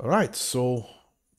Alright, so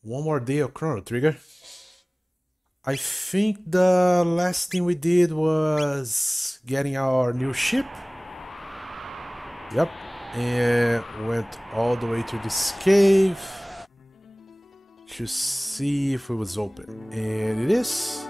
one more day of Chrono Trigger. I think the last thing we did was getting our new ship. Yep, and went all the way to this cave to see if it was open. And it is.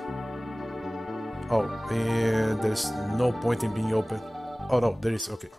Oh, and there's no point in being open. Oh no, there is, okay.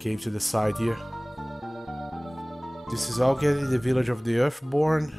Cave to the side here. This is Algetty, the village of the Earthborn.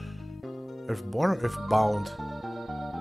Earthborn or Earthbound?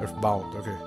Earthbound, okay.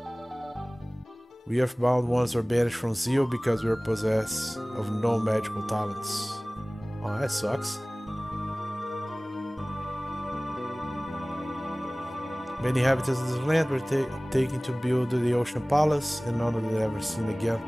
We Earthbound ones were banished from Zeal because we were possessed of no magical talents. Oh, that sucks. Many inhabitants of this land were ta taken to build the Ocean Palace, and none of them ever seen again.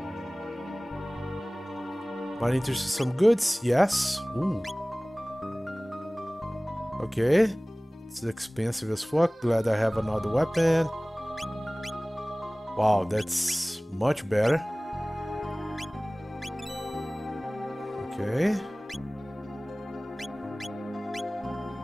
Might interest in some goods? Yes. Ooh. Okay. It's expensive as fuck. Glad I have another weapon. Wow, that's much better. Okay.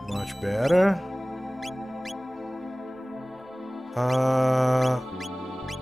Much better. Uh,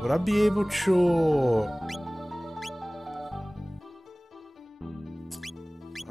would I be able to...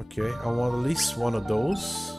Okay, I want at least one of those.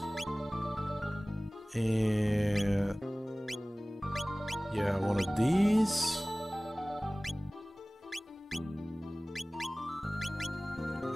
And... Yeah, one of these.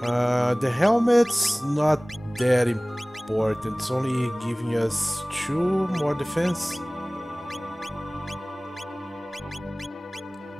Uh, the helmet's not that important. It's only giving us two more defense.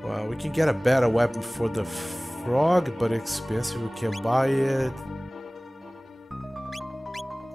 Well, we can get a better weapon for the frog, but expensive. We can buy it.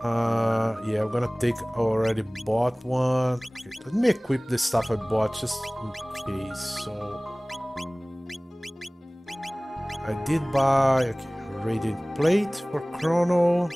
Uh, yeah, I'm gonna take already bought one. Okay, let me equip the stuff I bought just in case. So I did buy okay, radiant plate for Chrono.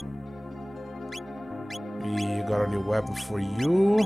We got a new weapon for you.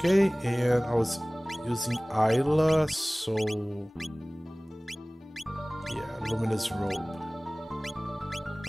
Okay, and I was using Ayla, so luminous robe.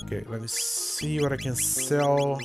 Okay, let me see what I can sell.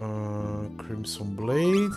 Uh, Crimson Blade.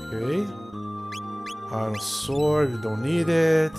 Okay. Iron Sword, we don't need it.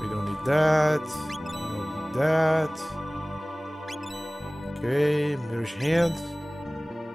We don't need that. We don't need that. Okay, Mirage Hand.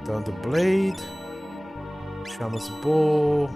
Thunder Blade. Shaman's Bow.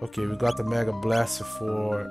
Okay, we got the Mega Blaster for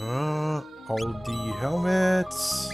uh, all the helmets.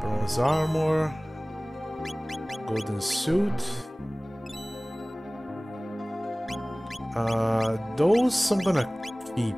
Bronze armor. Golden suit. Uh, those I'm gonna keep.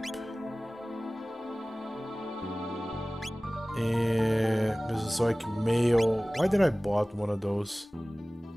And Mesozoic mail. Why did I bought one of those?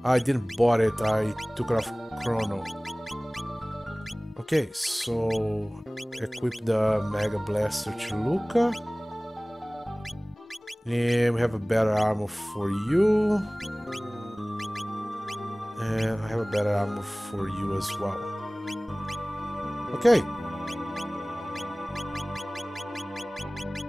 I didn't bought it. I took it off Chrono. Okay, so equip the Mega Blaster to Lucca. And we have a better armor for you. And I have a better armor for you as well. Okay.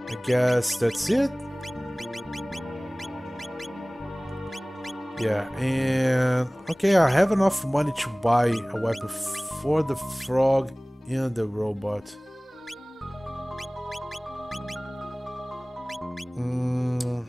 I guess that's it. Yeah, and okay, I have enough money to buy a weapon for the frog and the robot. Mm.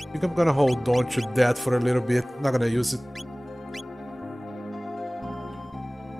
I think I'm gonna hold on to that for a little bit. Not gonna use it.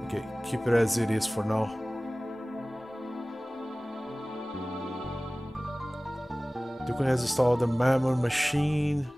Okay, keep it as it is for now. Duke has installed the Mammon machine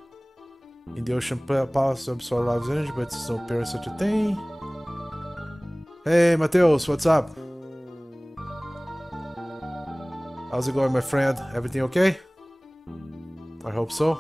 in the Ocean Palace absorb Lavos's energy, but it's no period such a thing. Hey, Mateus, what's up? How's it going, my friend? Everything okay? I hope so.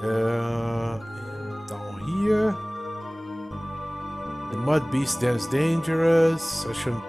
Uh, down here. The mud beast is dangerous. I shouldn't.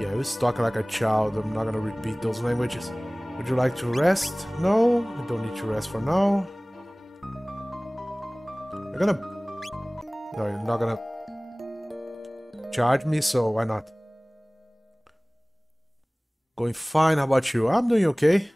Yeah, I was talking like a child. I'm not gonna repeat those languages. Would you like to rest? No, I don't need to rest for now. You're gonna No, you're not gonna charge me, so why not? Going fine, how about you? I'm doing okay.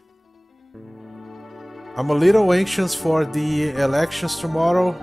I'm a little anxious for the elections tomorrow.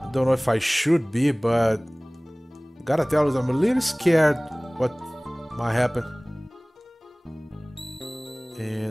I don't know if I should be, but gotta tell you, I'm a little scared what might happen.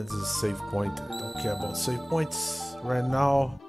Is a save point. I don't care about save points right now.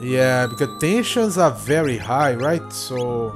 Yeah, because tensions are very high, right? So...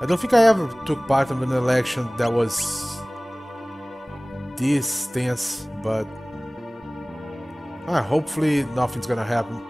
I don't think I ever took part in an election that was this tense, but uh, hopefully nothing's gonna happen.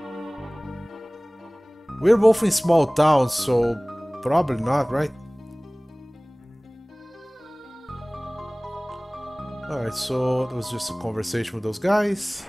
We're both in small towns, so probably not, right? So it was just a conversation with those guys.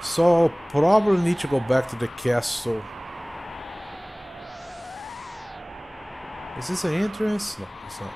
So probably need to go back to the castle. Is this an entrance? No, it's not.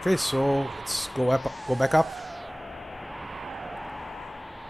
Okay, so let's go up, go back up.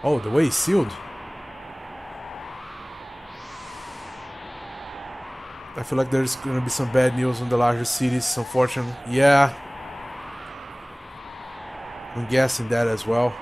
Oh, the way is sealed. I feel like there's gonna be some bad news in the larger cities, unfortunately. Yeah. I'm guessing that as well.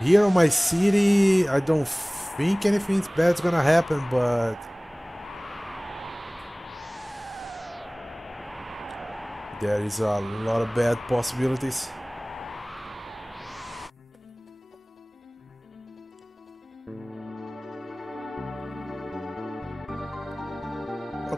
Here in my city, I don't think anything bad's gonna happen, but... There is a lot of bad possibilities.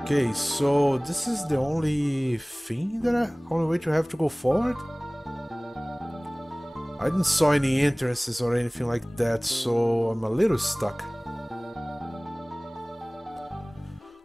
Okay, so this is the only thing that I, only way to have to go forward? I didn't saw any entrances or anything like that, so I'm a little stuck.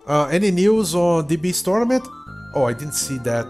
Uh, any news on DB's tournament? Oh, I didn't see that.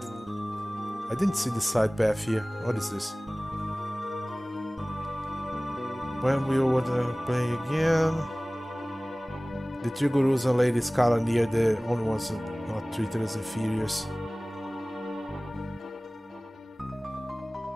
I didn't see the side path here. What is this? When we were playing again. The three gurus and Lady Schala near the only ones not treated as inferiors.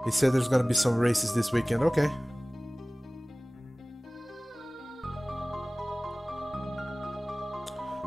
He said there's gonna be some races this weekend. Okay.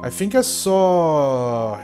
I think I saw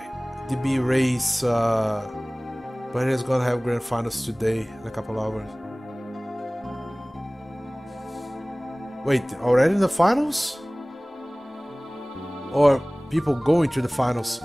DB race uh, but it's gonna have grand finals today in a couple hours. Wait, already in the finals? Or people going to the finals?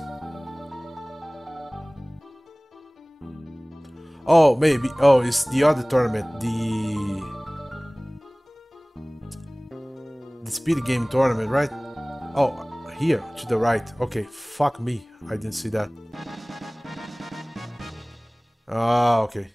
Oh, maybe. Oh, it's the other tournament. The... The speed game tournament, right? Oh, here, to the right. Okay, fuck me. I didn't see that. Ah, okay.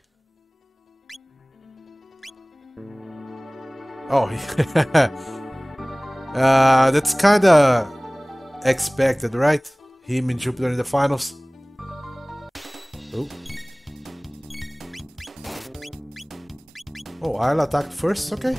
Oh, uh, that's kind of expected, right? Him and Jupiter in the finals. Oh. Oh, I'll attack first, okay.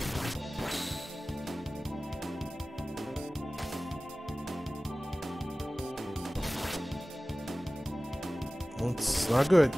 Oh, it's not good.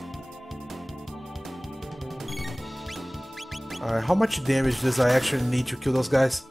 Alright, how much damage does I actually need to kill those guys?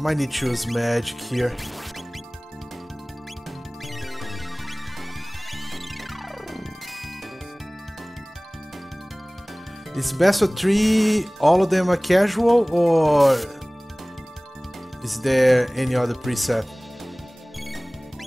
Might need to use magic here. Is best of three, all of them are casual, or is there any other preset?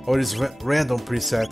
Or is random preset?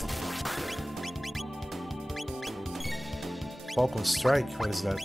Falcon Strike? What is that?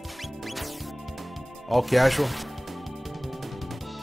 All casual?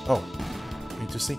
Oh, interesting.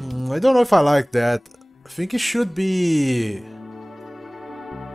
Mm, I don't know if I like that. I think it should be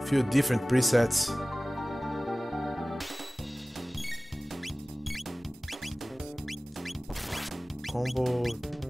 a few different presets. Combo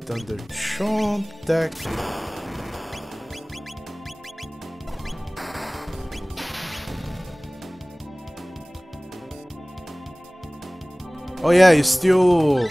Thunder Chomp deck. Oh yeah, you still...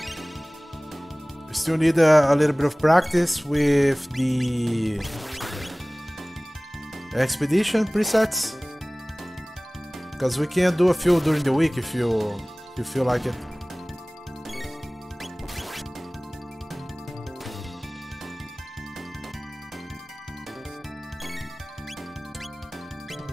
You still need a, a little bit of practice with the... Expedition presets. Because we can do a few during the week if you, if you feel like it.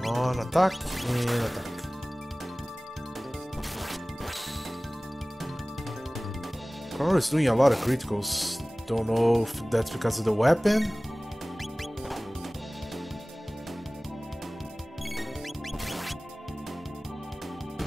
On attack and attack. Connor is doing a lot of criticals. Don't know if that's because of the weapon.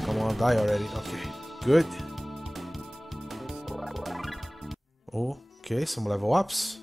Come on, die already. Okay, good. Oh, Okay, some level ups.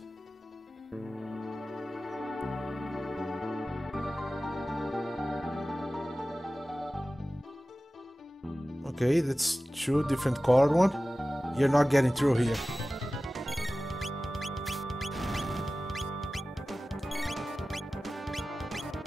Okay, that's two different colored one. You're not getting through here.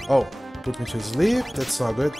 Oh, put me to sleep. That's not good.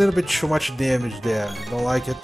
Little bit too much damage there. Don't like it.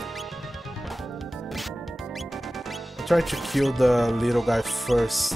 I try to kill the little guy first.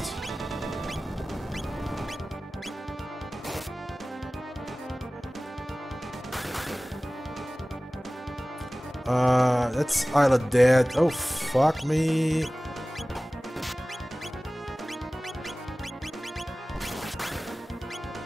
Uh, that's Isle of Dead. Oh, fuck me.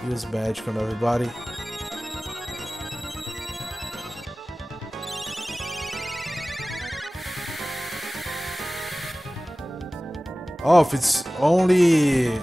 Use magic on everybody. Oh, if it's only...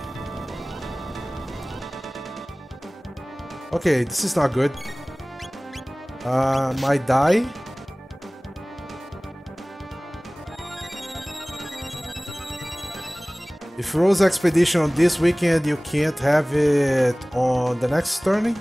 Okay, this is not good. Uh, might die. If Rose Expedition on this weekend, you can't have it on the next turning?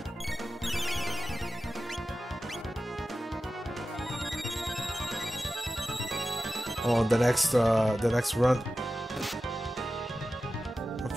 On the next, uh, the next run.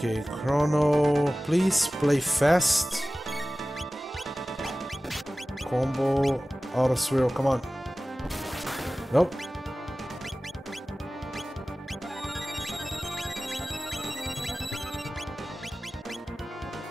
Okay, Chrono, please play fast. Combo, auto swirl, come on. Nope.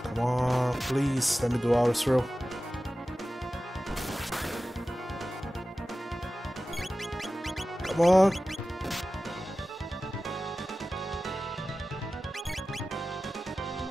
Come on, please, let me do auto swirl. Come on.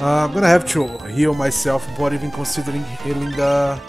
Uh, I'm gonna have to heal myself before even considering healing the...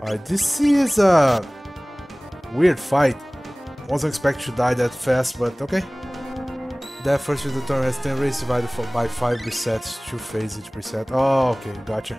Alright, this is a weird fight. Wasn't expecting to die that fast, but okay. That first with the turn has 10 rays divided by 5 resets, 2 phase each reset. Oh, okay, gotcha.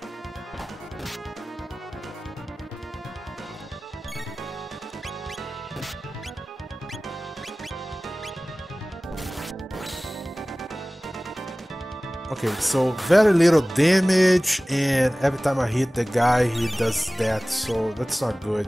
So very little damage, and every time I hit the guy, he does that, so that's not good.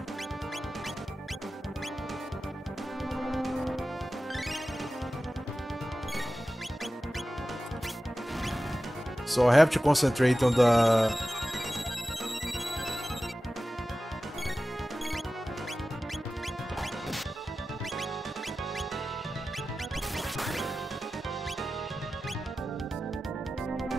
So I have to concentrate on the...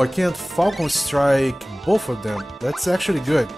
I can't Falcon Strike both of them. That's actually good.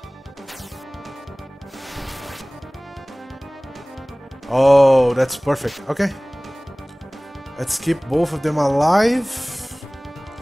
Oh, that's perfect. Okay. Let's keep both of them alive.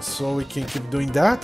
So we can keep doing that.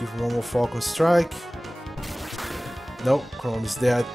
Give one more Falcon Strike. Nope, Chrono is dead.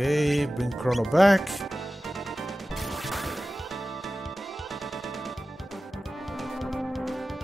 Okay, bring Chrono back.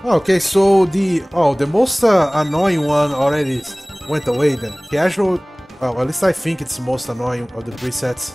Okay, so the oh the most uh, annoying one already went away then. Casual Well, at least I think it's the most annoying of the presets.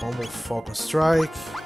Combo Falcon Strike.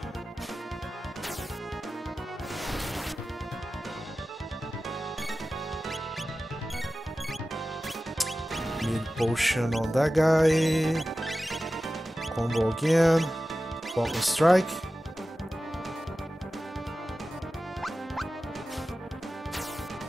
On that guy. Combo again. Falcon Strike.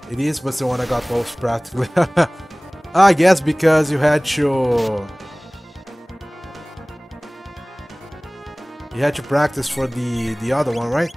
It is, but the one I got both practically. I guess because you had to... You had to practice for the, the other one, right?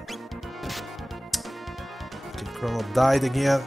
Okay, Chrono died again.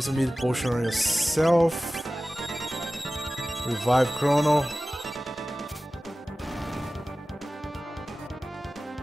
Use a mid potion on yourself. Revive Chrono.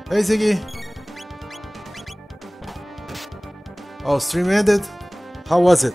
Hey Ziggy! Oh, stream ended? How was it?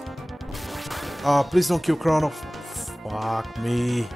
Uh, please don't kill Chrono. Fuck me.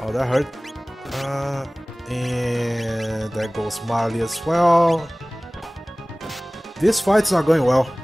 Oh, that hurt. Uh, and that goes Marley as well. This fight's not going well.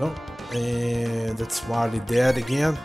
Oh, and that's Marley dead again.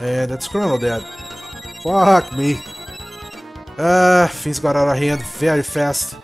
And that's Chrono dead. Fuck me. Uh, things got out of hand very fast.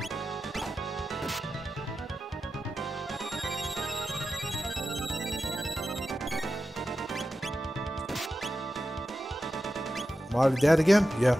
Marley dead again? Yeah.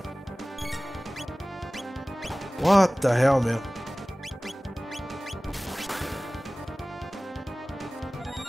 What the hell, man?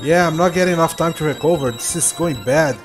Yeah, I'm not getting enough time to recover. This is going bad.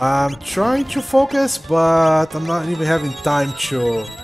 I'm trying to focus, but I'm not even having time to...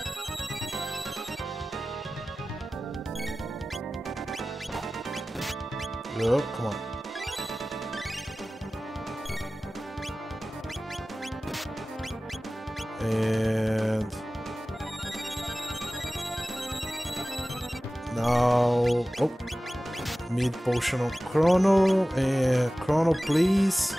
On Chrono. And Chrono, please.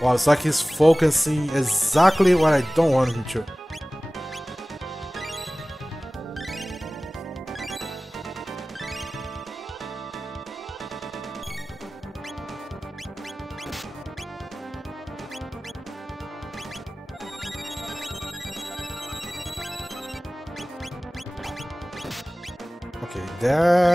Wow, it's like he's focusing exactly what I don't want him to.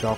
Falcon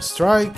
Strike.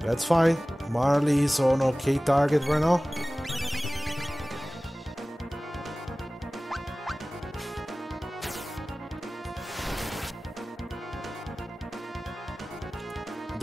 That's fine. Marley is on okay target right now.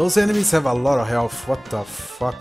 Those enemies have a lot of health. What the fuck?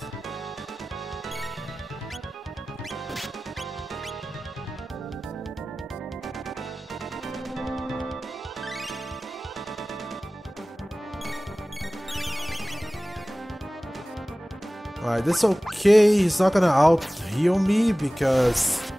Alright, this okay. He's not gonna out heal me because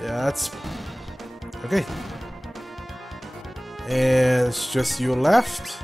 yeah, that's okay. And it's just you left.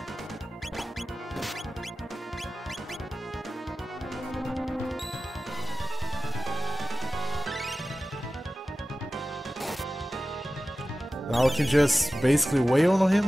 Can just basically wail on him.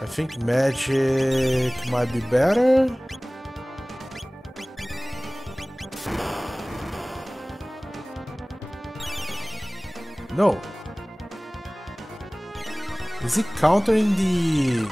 I think magic might be better. No. Is he countering the...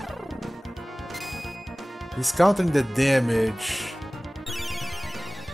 He's countering the damage.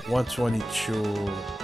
122.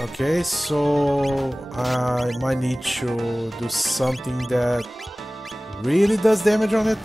Okay, so I might need to do something that really does damage on it.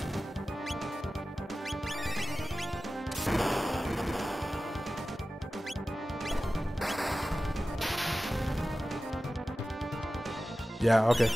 Yeah, okay.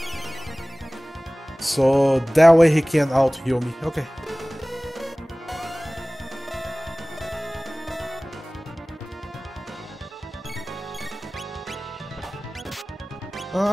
So that way he can out heal me. Okay.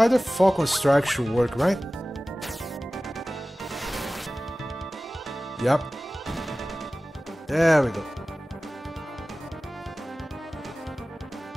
Uh, either Falcon Strike should work, right? Yep. There we go.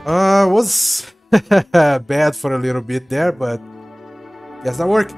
Uh, was bad for a little bit there, but guess that worked.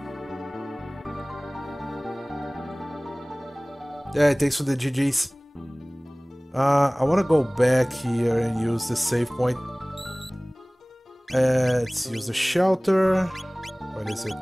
Yeah, thanks for the GG's. Uh, I want to go back here and use the save point. Uh, let's use the shelter. What is it?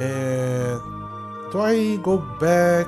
And do I go back?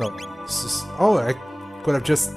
No, this is. Oh, I could have just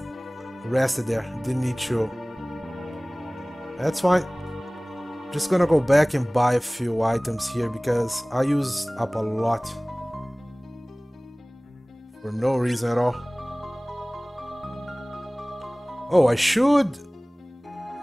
rested there. Didn't need to. That's fine. Just gonna go back and buy a few items here because I use up a lot for no reason at all. Oh, I should,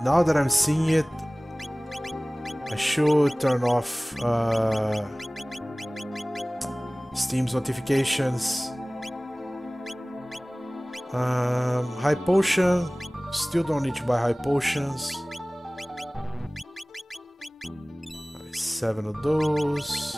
now that I'm seeing it, I should turn off uh, Steam's notifications. Um, high potion, still don't need to buy high potions. Seven of those.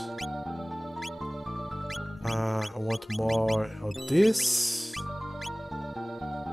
Want more of this.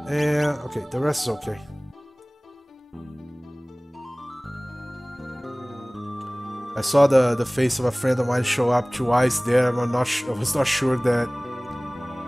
And, okay, the rest is okay. I saw the, the face of a friend of mine show up twice there. I'm not I was not sure that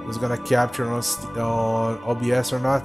it was gonna capture on, on OBS or not.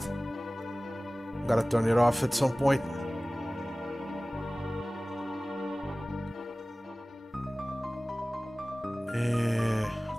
Gotta turn it off at some point.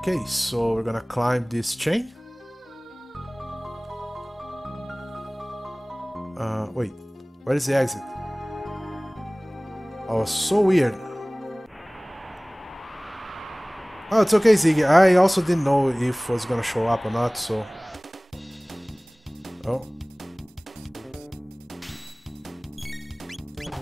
Okay, so we're gonna climb this chain. Uh, wait, where is the exit? Oh, so weird. Oh, it's okay, Ziggy. I also didn't know if it was gonna show up or not, so... Oh.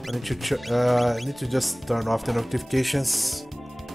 I need to, uh, need to just turn off the notifications.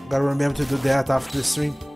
Gotta remember to do that after the stream.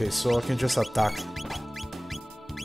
Okay, so I can just attack.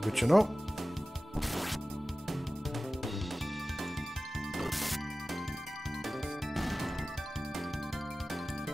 Good to know.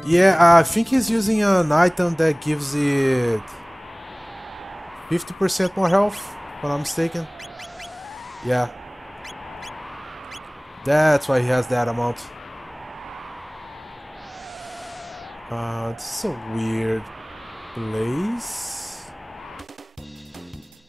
Yeah, I think he's using an item that gives it 50% more health, if I'm mistaken. Yeah. That's why he has that amount. Uh, it's so weird place.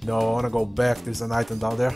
No, I want to go back. There's an item down there.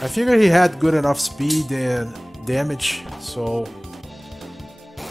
I figured he had good enough speed and damage, so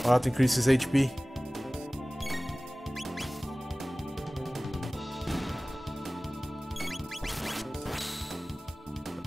I'll have to increase his HP.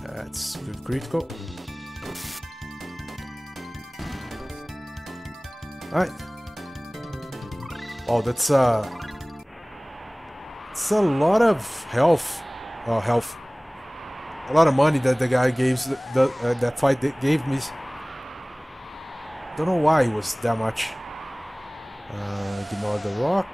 That's good critical. Alright. Oh, that's uh... It's a lot of health. Oh, health. A lot of money that the guy gave the, the uh, that fight gave me. Don't know why it was that much. Uh, ignore the rock.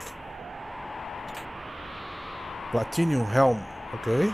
Platinum helm. Okay.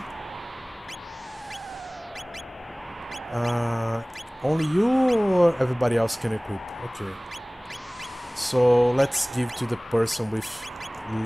Uh, only you or everybody else can equip? Okay. So let's give to the person with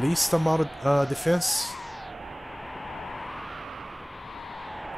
least amount of uh, defense.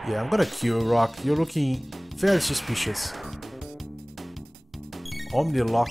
Yeah, I'm gonna kill Rock. You're looking very suspicious. Omni Lock.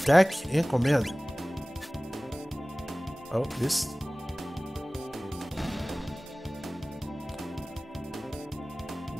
Attack and command. Oh, this.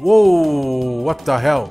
Whoa! What the hell?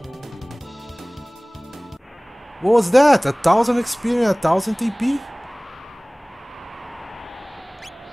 What was that? A thousand experience, a thousand TP?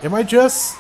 Am I just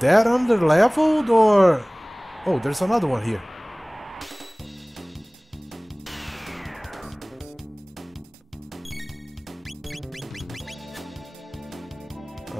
that under leveled or... Oh, there's another one here.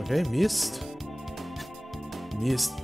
Okay, missed. Missed.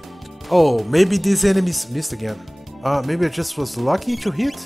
Oh, maybe these enemies missed again. Uh, maybe I just was lucky to hit?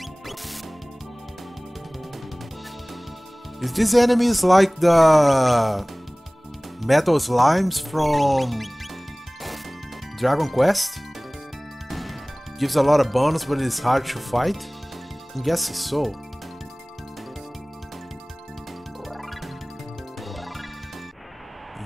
Is these enemies like the metal slimes from Dragon Quest? Gives a lot of bonus, but it's hard to fight? I'm guessing so.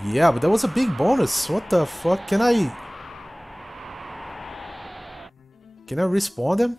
Yeah, but that was a big bonus. What the fuck? Can I... Can I respawn them?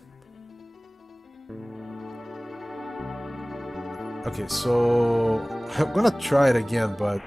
Okay, so... I'm gonna try it again, but...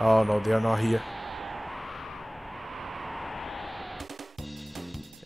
Oh no, they are not here.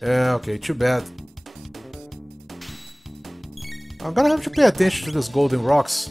Yeah, okay, too bad. I'm gonna have to pay attention to those golden rocks.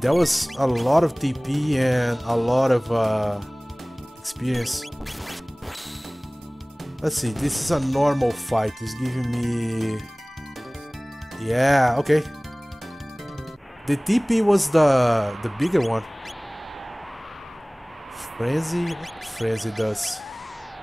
That was a lot of TP and a lot of uh, experience. Let's see, this is a normal fight. It's giving me... Yeah, okay. The TP was the the bigger one. Frenzy? Frenzy does.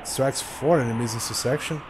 Strikes four enemies in succession.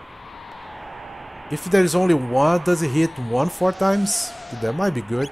If there is only one, does it hit one four times? That might be good.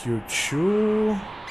Cure 2.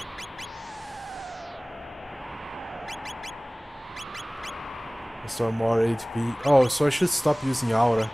Restore more HP. Oh, so I should stop using Aura.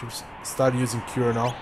Should start using Cure now.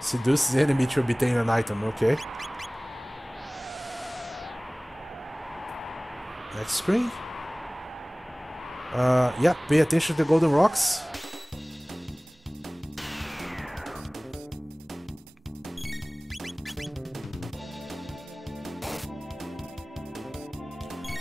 Seduce the enemy to obtain an item, okay. Next screen. Uh, yeah, pay attention to the golden rocks.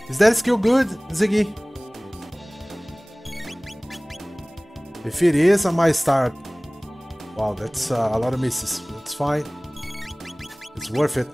Is that skill good, Ziggy? If it is, I might start. Wow, that's uh, a lot of misses. That's fine. It's worth it.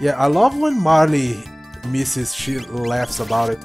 Yeah, I love when Marley misses, she laughs about it.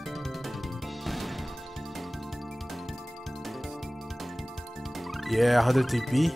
Yeah, 100 TP.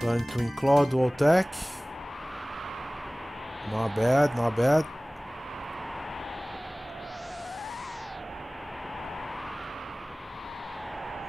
Burn Twin Claw, dual attack. Not bad, not bad.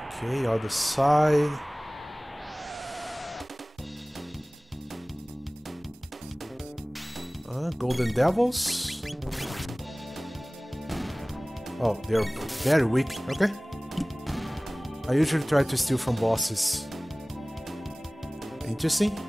Okay, other side. Uh, Golden Devils. Oh, they're very weak. Okay. I usually try to steal from bosses. Interesting.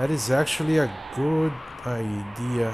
That is actually a good idea.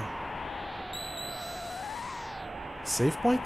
Save point?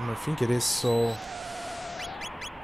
I think it is, so...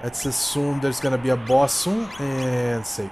Let's assume there's gonna be a boss soon, and save.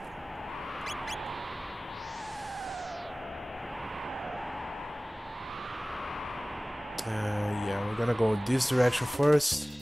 Uh, yeah, we're gonna go this direction first.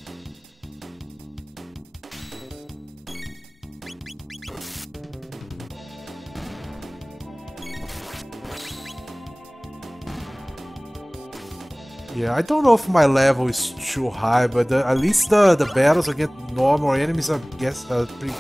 Yeah, I don't know if my level is too high, but the, at least the, the battles against normal enemies are guess are pretty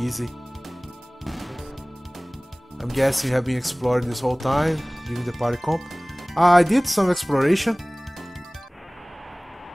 easy. I'm guessing you have been exploring this whole time, giving the party comp. Uh, I did some exploration.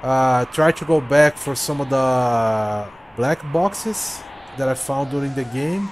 Uh, tried to go back for some of the black boxes that I found during the game.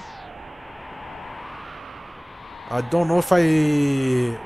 I don't know if I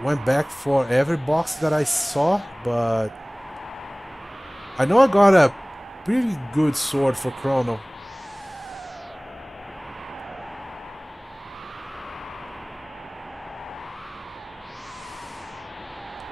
went back for every box that I saw, but I know I got a pretty good sword for Chrono.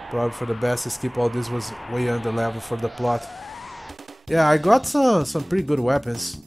Probably for the best to skip all this was way under level for the plot. Yeah, I got some, some pretty good weapons.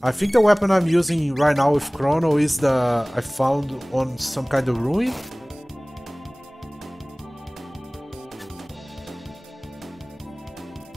I think the weapon I'm using right now with Chrono is the I found on some kind of ruin.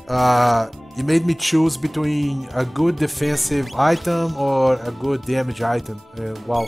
Uh, it made me choose between a good defensive item or a good damage item. Uh, wow.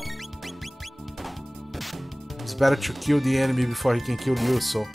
It's better to kill the enemy before he can kill you, so...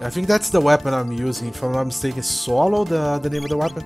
I think that's the weapon I'm using, if I'm not mistaken. Swallow, the, the name of the weapon.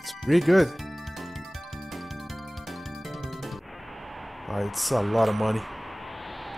It's pretty good. Oh, it's a lot of money.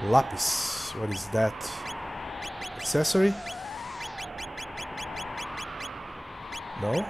Lapis. What is that? Accessory? No?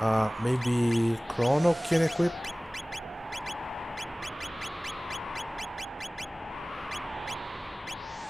Uh, maybe Chrono can equip?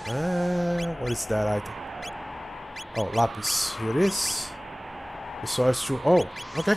Uh, what is that item? Oh, Lapis. Here it is. Resource to... Oh, okay.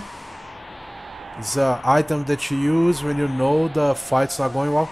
It's an item that you use when you know the fight's not going well.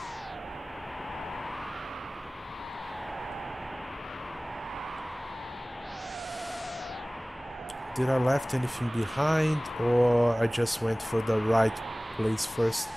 Did I left anything behind or I just went for the right place first?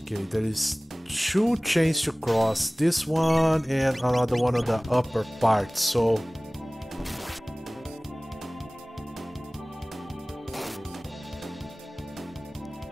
Okay, there is two chains to cross. This one and another one on the upper part, so...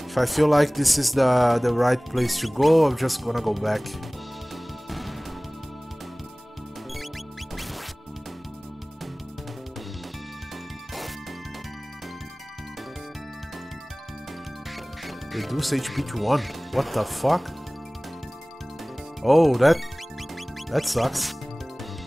If I feel like this is the, the right place to go, I'm just gonna go back. Reduce HP to 1. What the fuck? Oh, that... That sucks.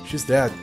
She's dead.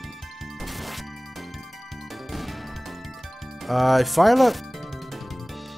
Uh, if Violet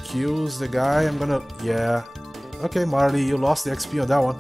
kills the guy, I'm gonna... Yeah. Okay, Marley, you lost the XP on that one.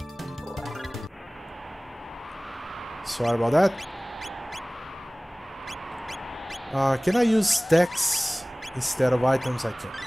Sorry about that. Uh, can I use stacks instead of items? I can.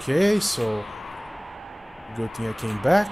Okay, so good thing I came back.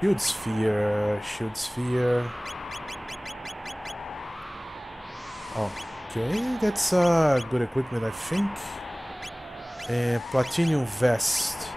Shield sphere, shield sphere. Okay, that's uh, good equipment, I think. And platinum vest.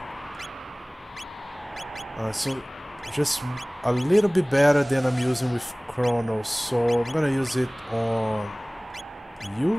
Uh, so just a little bit better than I'm using with Chronos. So I'm gonna use it on you.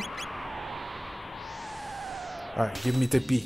Alright, give me TP.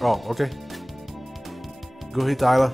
Oh, okay. Go hit Ayla.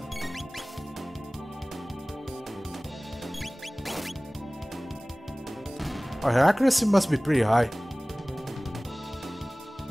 Oh, her accuracy must be pretty high.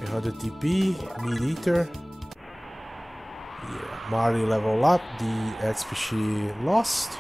800 TP, Mid Ether. Yeah, Mari level up, the XP she lost.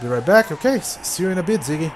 Be right back. Okay, see you in a bit, Ziggy.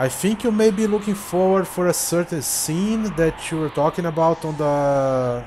I think you may be looking forward for a certain scene that you were talking about on the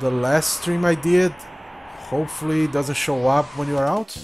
the last stream I did. Hopefully it doesn't show up when you are out.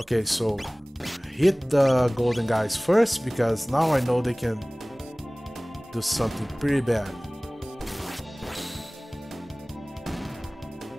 Okay, so hit the golden guys first because now I know they can do something pretty bad.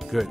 Good.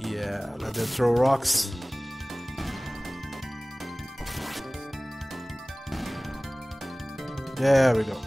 Yeah, let them throw rocks. There we go.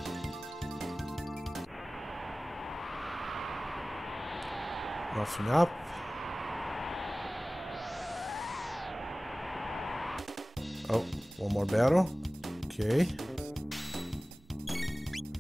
Nothing up. More battle. Okay.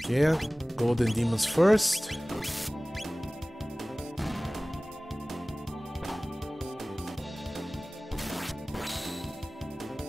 Yeah, golden demons first.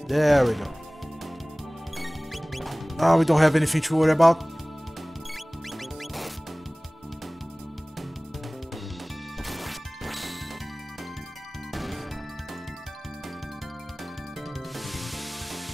There we go. Now we don't have anything to worry about.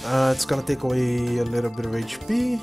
Uh, it's gonna take away a little bit of HP.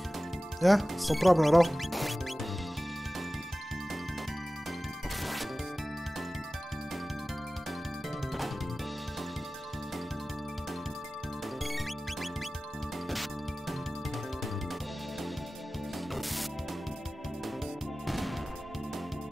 Yeah, it's no problem at all.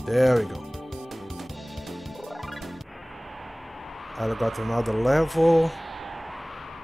There we go. I got another level.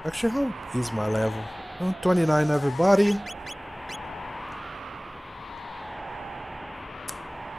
Actually, how is my level? 29 everybody.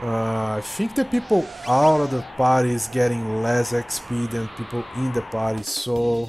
Uh, I think the people out of the party is getting less XP than people in the party, so...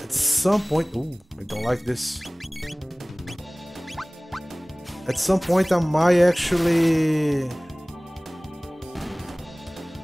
At some point... Ooh, I don't like this. At some point I might actually...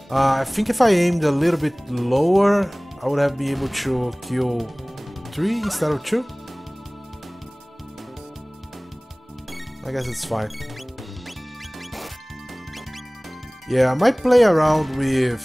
Uh, I think if I aimed a little bit lower, I would have been able to kill 3 instead of 2. I guess it's fine. Yeah, I might play around with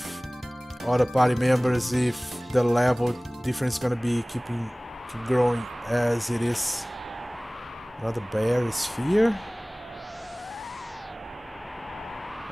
other party members if the level difference is gonna be keeping keep growing as it is. Another bear sphere.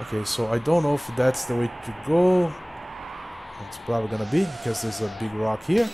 Okay, so I don't know if that's the way to go. It's probably gonna be because there's a big rock here.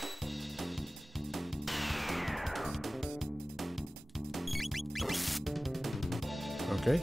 Okay.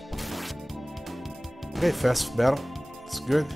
Okay, fast battle. It's good.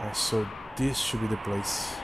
Uh, so this should be the place.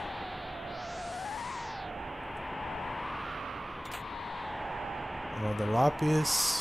Another lapis.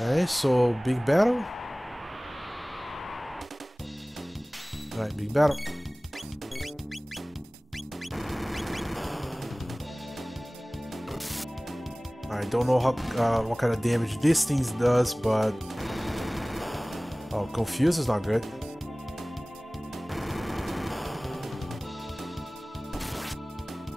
Okay, so big battle. Alright, big battle. I don't know how uh, what kind of damage this thing does, but oh, confuse is not good.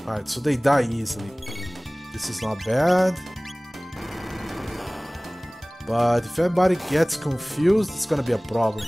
Alright, so they die easily. This is not bad. But if anybody gets confused, it's gonna be a problem.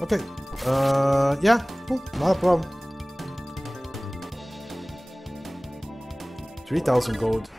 Okay, uh, yeah, not a problem. 3000 gold.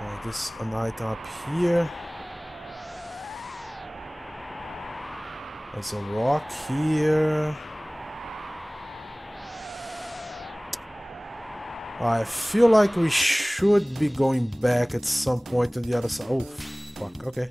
Uh, this a night up here. There's a rock here. I feel like we should be going back at some point on the other side. Oh, fuck, okay.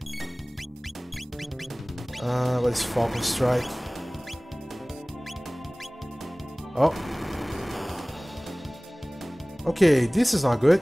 Uh, what is Falcon Strike? Oh. Okay, this is not good.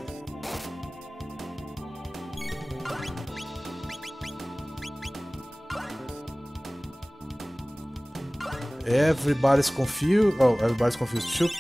Everybody's confused. Oh, everybody's confused. Shoot.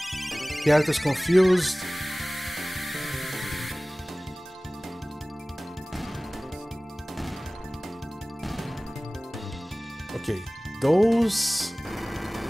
Characters confused. Okay, those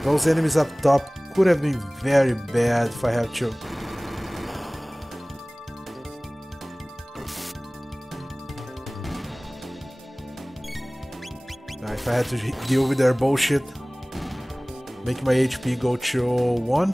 those enemies up top could have been very bad if I have to. if I had to deal with their bullshit. Make my HP go to 1.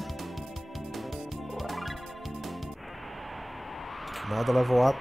Another level up.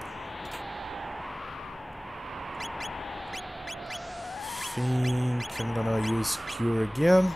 Think I'm gonna use Cure again.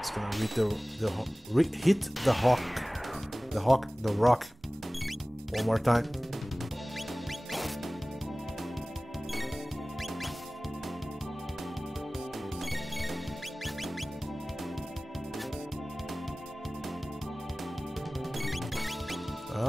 It's gonna hit the, the hit the hawk, the hawk, the rock one more time.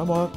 Come on.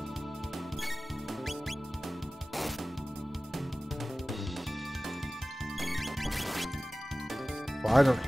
Finally.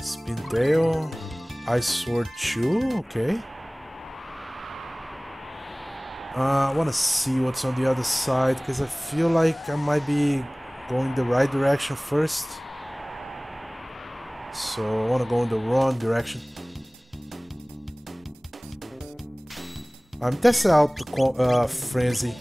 Spin tail. Ice Sword 2, okay. Uh, I want to see what's on the other side, because I feel like I might be going the right direction first. So I want to go in the wrong direction. I'm testing out the uh, Frenzy.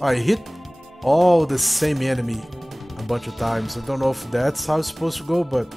I hit all the same enemy a bunch of times. I don't know if that's how it's supposed to go, but...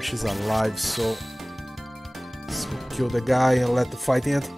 She's alive, so... Kill the guy and let the fight end.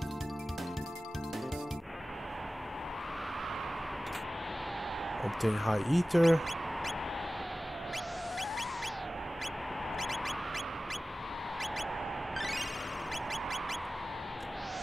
Obtain High Ether.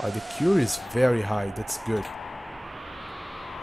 Uh, the cure is very high, that's good.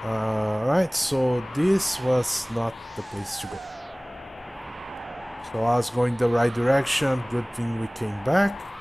Uh, Alright, so this was not the place to go. So I was going the right direction, good thing we came back.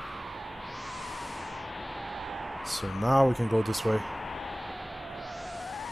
So now we can go this way.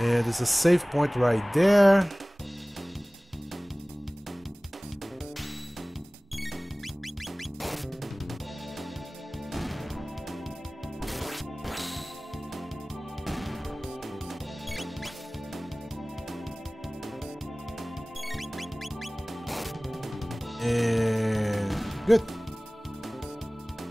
And there's a safe point right there.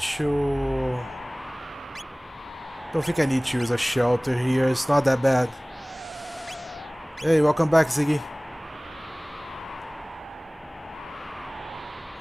To... Don't think I need to use a shelter here. It's not that bad. Hey, welcome back, Ziggy.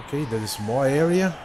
Okay, there is more area.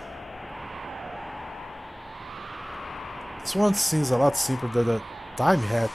This one seems a lot simpler than the time hat.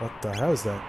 What the hell is that?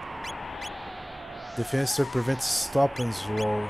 Defense to prevent stop and slow.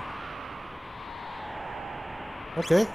Okay.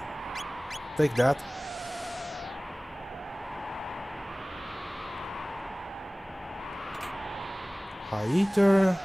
Take that. High Ether.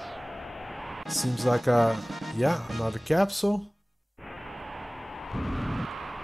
Seems like a... Yeah, another capsule.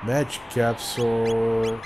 Magic capsule.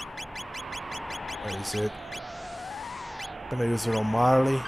Where is it? Gonna use it on Marley.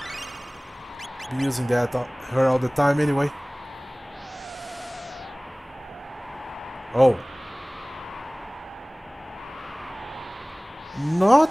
Be using that on her all the time anyway. Oh. Not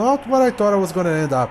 not what I thought I was gonna end up.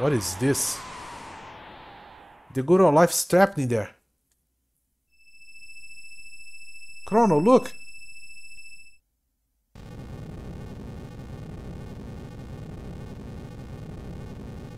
What is this? The good old life trapped in there. Chrono, look!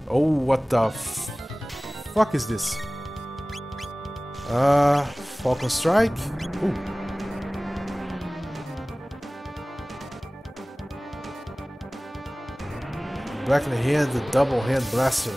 Oh, what the fuck is this? Uh, Falcon Strike? Ooh. Black in the hand, the double hand blaster.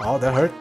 Oh, that hurt.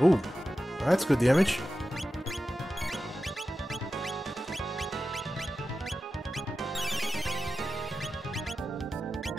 Ooh, that's good damage.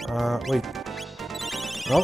Uh, wait. No.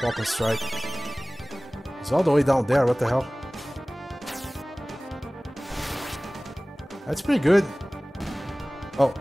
Falcon Strike. It's all the way down there, what the hell? That's pretty good. Oh.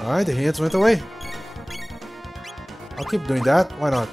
Alright, the hands went away. I'll keep doing that, why not?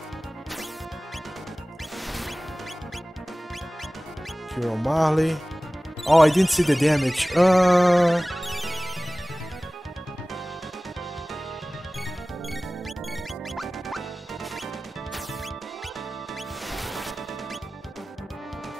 Cure Marle. Oh, I didn't see the damage. Uh...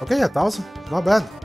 Okay, a thousand. Not bad.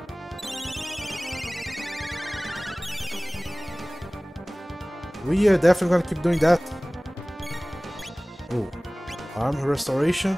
We are definitely gonna keep doing that. Oh, arm restoration.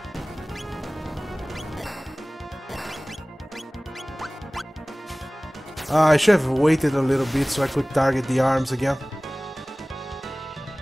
Uh, I should have waited a little bit so I could target the arms again.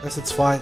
Guess it's fine.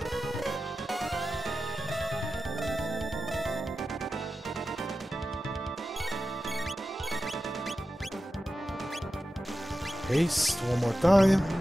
Haste one more time.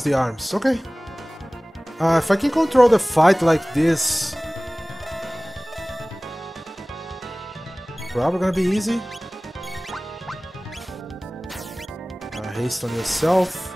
The arms. Okay. Uh, if I can control the fight like this... Probably gonna be easy. Uh, haste on yourself.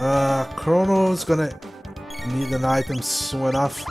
Uh, Chrono's gonna need an item soon enough.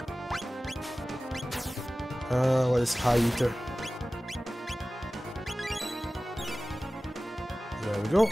Uh, what is High Ether? We go.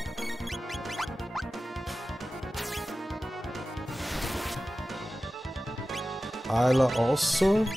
Ayla also.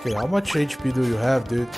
Okay, how much HP do you have, dude?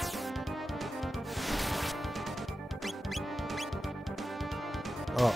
Oh.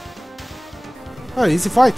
Oh, easy fight.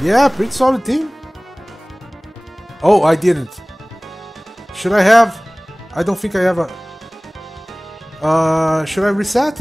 Yeah, pretty solid team. Oh, I didn't. Should I have? I don't think I have a... Uh, should I reset?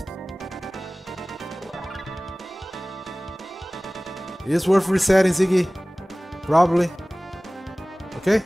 It is worth resetting, Ziggy. Probably. Okay.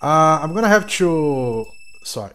Uh, I'm gonna have to... Sorry.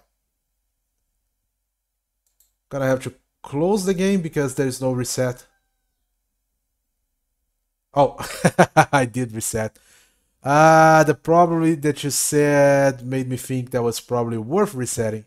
Gonna have to close the game because there is no reset. Oh, I did reset. Uh, the probably that you said made me think that was probably worth resetting.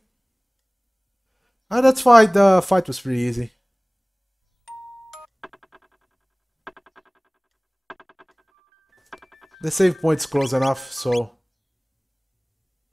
Uh, that's fine, the fight was pretty easy. The save point's close enough, so...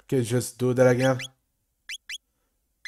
Okay, just do that again.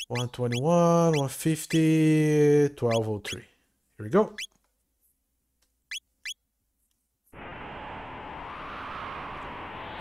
121, 150, 1203. Here we go.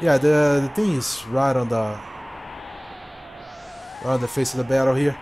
Yeah, the, the thing is right on the right on the face of the battle here.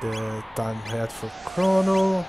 The time head for Chrono.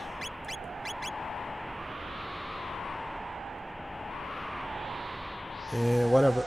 And whatever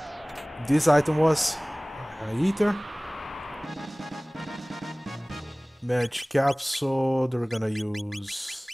this item was, a eater. Magic capsule that we're gonna use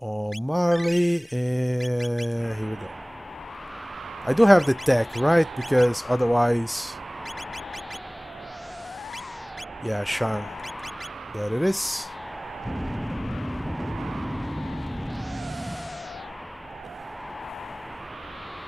on Marley, and here we go. I do have the tech, right? Because otherwise... Yeah, Charm. There it is.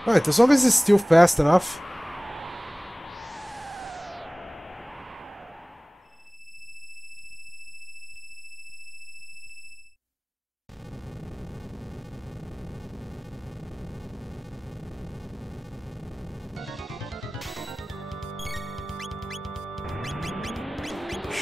Alright, as long as it's still fast enough.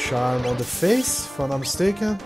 Charm on the face, if I'm not mistaken.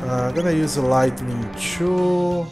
Uh, I'm gonna use a lightning too.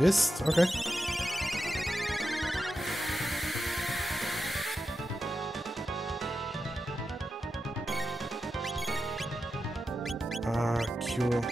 Missed, okay. Uh,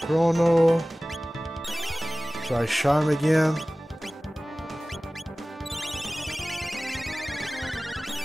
Chrono. Try Charm again.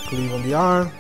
Cleave on the arm.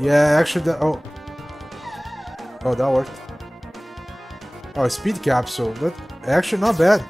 Yeah, actually that... Oh. Oh, that worked. Oh, speed capsule. That actually not bad.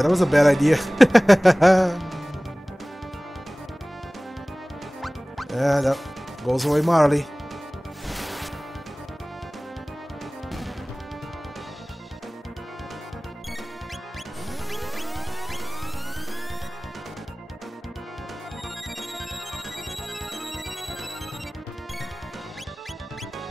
Yeah, that was a bad idea. yeah, that goes away Marley.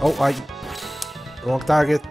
Oh, I... Wrong target.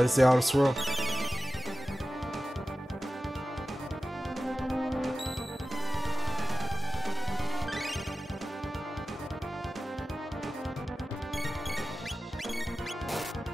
Where's the outer swirl?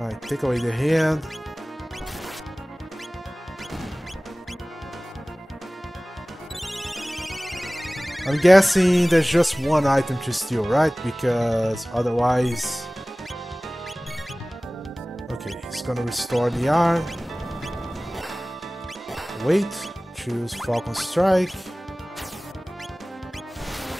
Alright, take away the hand. I'm guessing there's just one item to steal, right? Because otherwise... He's gonna restore the arm. Wait, choose Falcon Strike.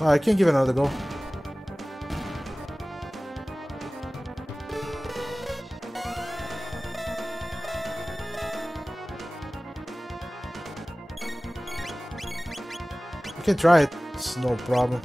Oh, I can give another go. You can try it. It's no problem.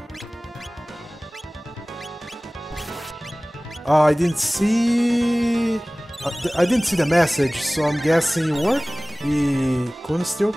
Oh, I didn't see... Uh, I didn't see the message, so I'm guessing it worked? He couldn't steal?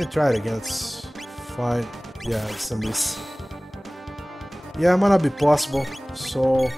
can try it again, it's fine. Yeah, it's a miss. Yeah, it might not be possible, so...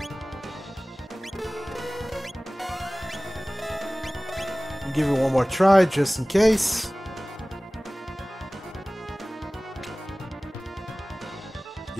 give it one more try, just in case.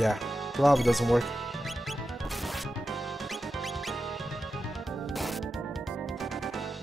Yeah, lava doesn't work.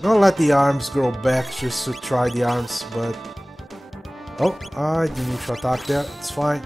Don't let the arms grow back just to try the arms, but... Oh, I didn't need to attack there, it's fine.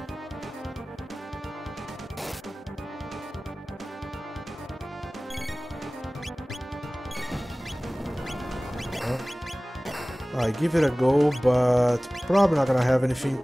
I give it a go, but probably not gonna have anything.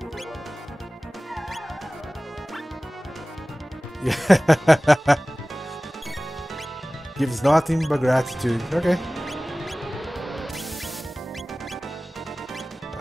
Gives nothing but gratitude. Okay.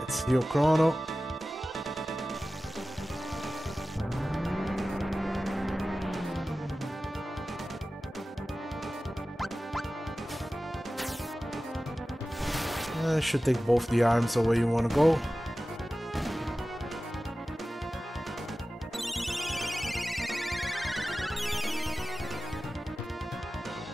Let's heal Chrono. should take both the arms the way you want to go.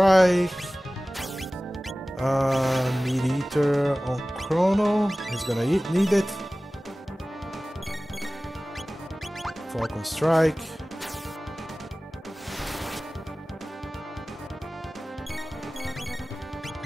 Strike. Uh, Mid Ether on Chrono. He's gonna eat, need it. Falcon Strike.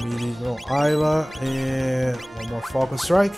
Immediate Ayla and one more Falcon Strike.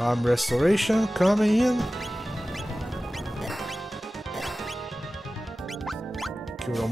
Arm Restoration coming in.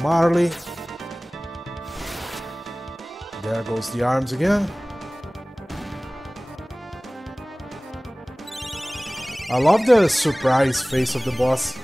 Marley. There goes the arms again. I love the surprise face of the boss.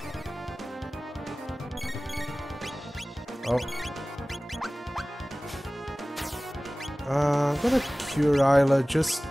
Oh. Uh, I'm gonna cure Ayla, just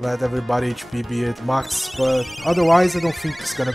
let everybody HP be at max, but otherwise I don't think it's gonna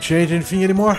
change anything anymore.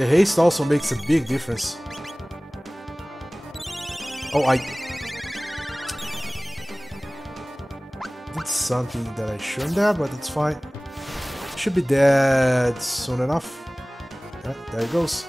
The haste also makes a big difference. Oh, I something that I shouldn't have, but it's fine. Should be dead soon enough. Yeah, there it goes.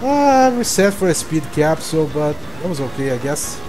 Ah, reset for a speed capsule, but that was okay, I guess.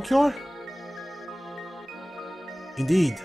Melchior? Indeed,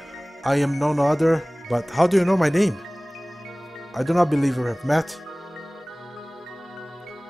I am none other, but how do you know my name? I do not believe we have met.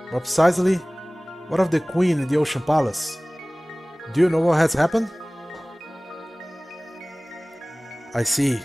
Precisely, what of the Queen in the Ocean Palace? Do you know what has happened? I see.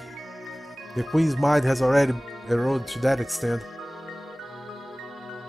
The Queen's mind has already eroded to that extent.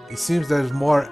It seems there's more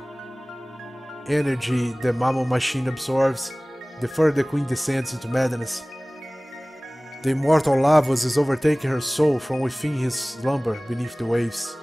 energy the Mammon machine absorbs the further the queen descends into madness. The immortal Lavos is overtaking her soul from within his slumber beneath the waves.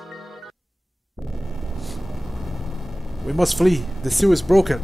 We must flee. The seal is broken.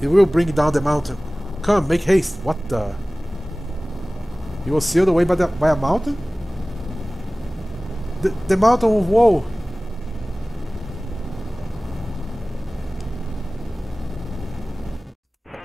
It will bring down the mountain. Come, make haste. What the? You will seal the way by, the, by a mountain? The, the mountain of woe.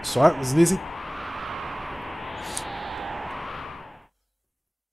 Sorry, was sneezing.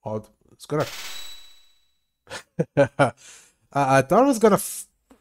Oh, it's gonna. I thought it was gonna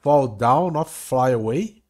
fall down, not fly away.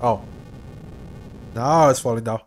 Oh. Now it's falling down.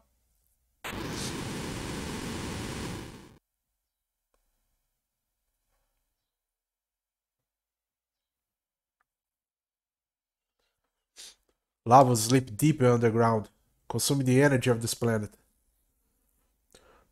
Lavos sleep deeper underground, consuming the energy of this planet.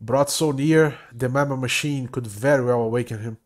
Brought so near, the Mammon machine could very well awaken him.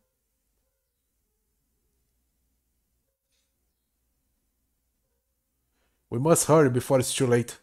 We must hurry before it's too late.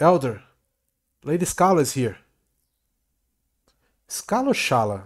Elder, Lady Scala is here. Scala or Shala?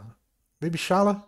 Maybe Shala?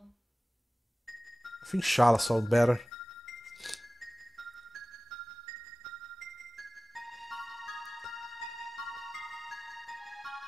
I think Shala sounds better.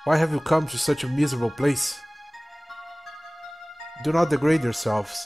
Why have you come to such a miserable place? Do not degrade yourselves.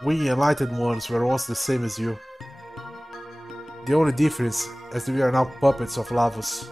We enlightened ones were once the same as you. The only difference is that we are now puppets of Lavos.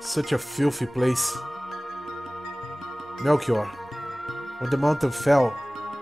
Such a filthy place. Melchior, when the mountain fell,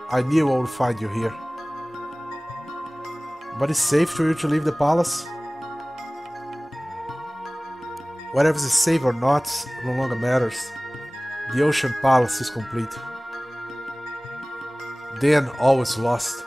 I knew I would find you here. But it's safe for you to leave the palace? Whatever is safe or not no longer matters. The Ocean Palace is complete. Then all is lost.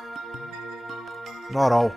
Not all.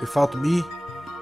Without me,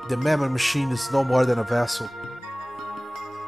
the Mammon Machine is no more than a vessel.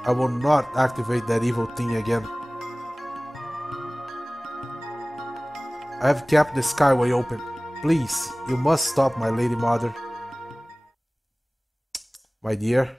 I will not activate that evil thing again. I have kept the skyway open. Please, you must stop, my lady mother. My dear.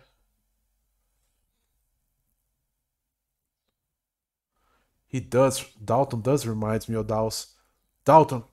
He does, Dalton does remind me of Dawes. Dalton,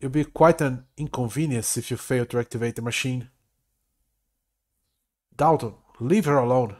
it'll be quite an inconvenience if you fail to activate the machine. Dalton, leave her alone.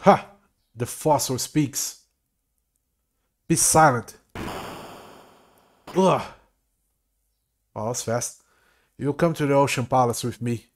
Ha! The fossil speaks. Be silent. Ugh. Well, that's fast. You'll come to the Ocean Palace with me.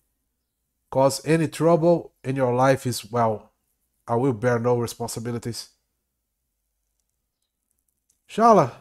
Cause any trouble in your life is, well, I will bear no responsibilities. Schala!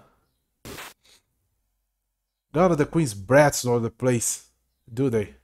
None of the Queen's brats know the place, do they?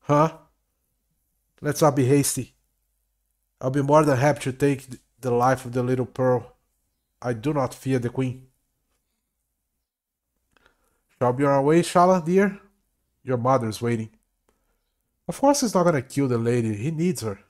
Huh? Let's not be hasty. I'll be more than happy to take the life of the little pearl. I do not fear the Queen. Shall be on our way, Schala, dear? Your mother's waiting. Of course he's not gonna kill the lady, he needs her.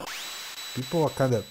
People are kinda